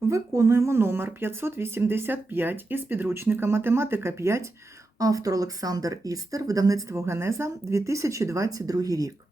Виконуємо номер 585 із підручника Математика 5, автор Олександр Істер, видавництво Генеза, 2022 рік.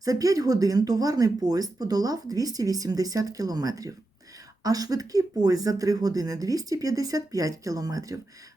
За 5 годин товарний поїзд подолав 280 км, а швидкий поїзд за 3 години 255 км.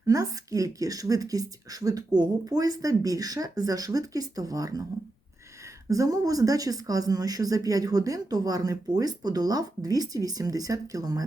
Наскільки швидкість швидкого поїзда більше за швидкість товарного? За умовою задачі сказано, що за 5 годин товарний поїзд подолав 280 км.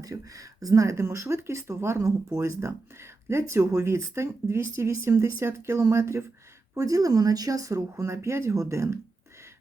Знайдемо швидкість товарного поїзда. Для цього відстань 280 км поділимо на час руху на 5 годин.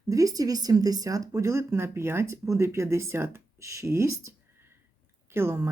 280 поділити на 5 буде 56 км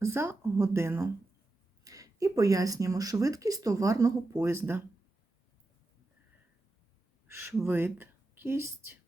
за годину. І пояснюємо швидкість товарного поїзда. Швидкість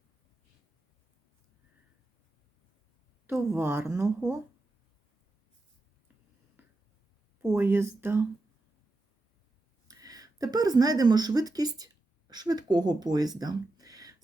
товарного поїзда. Тепер знайдемо швидкість швидкого поїзда.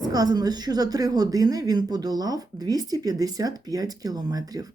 Сказано, що за 3 години він подолав 255 кілометрів.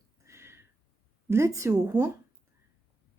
Для цього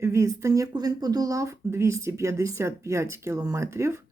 відстань, яку він подолав, 255 кілометрів,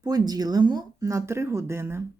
поділимо на 3 години.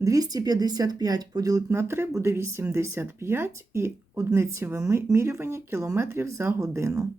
255 поділити на 3 буде 85 і одиниці вимірювання кілометрів за годину.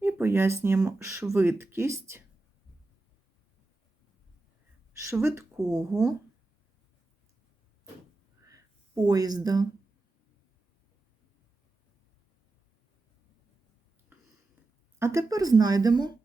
І пояснюємо швидкість швидкого поїзда. А тепер знайдемо,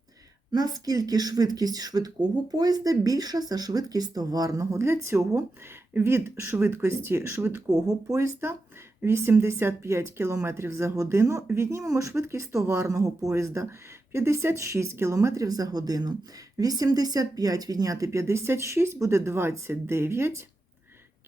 наскільки швидкість швидкого поїзда більша за швидкість товарного. Для цього від швидкості швидкого поїзда 85 км за годину віднімемо швидкість товарного поїзда 56 км за годину. 85 відняти 56 буде 29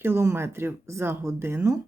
км за годину.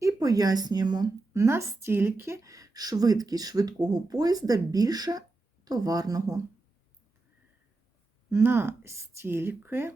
І пояснюємо, настільки швидкість швидкого поїзда більша товарного. Настільки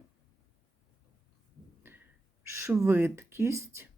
швидкість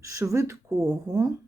швидкого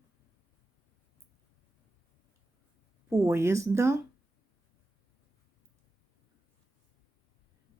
поїзда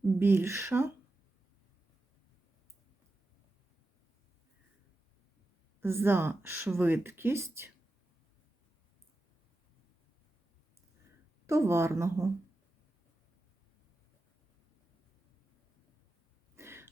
більша за швидкість товарного.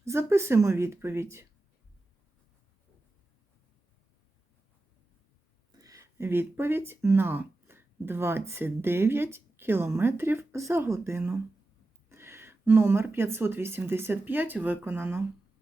Записуємо відповідь. Відповідь на 29 км за годину. Номер 585 виконано.